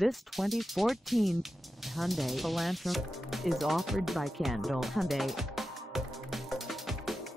This 2014 Hyundai Elantra is offered by Kendall Hyundai.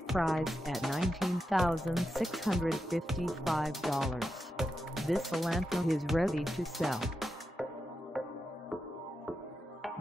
Price at $19,655. This Elantra is ready to sell.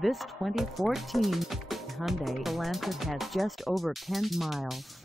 This 2014 Hyundai Elantra has just over 10 miles.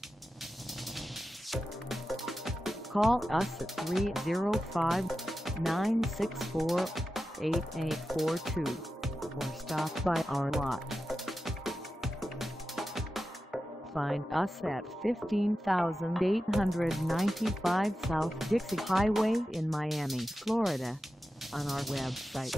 Call us at 305-964-8842 or stop by our lot. Find us at 15895 South Dixie Highway in Miami, Florida on our website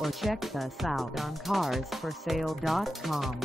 or check us out on carsforsale.com.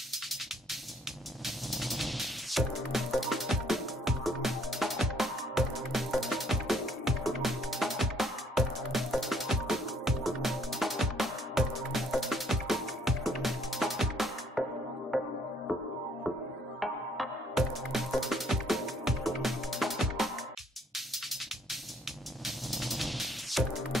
you